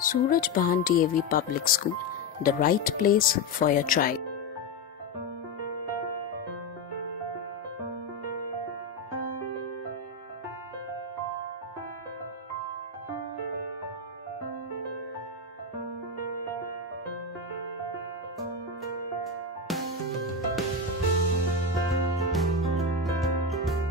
Suraj Bahan DAV Public School, the right place for your child.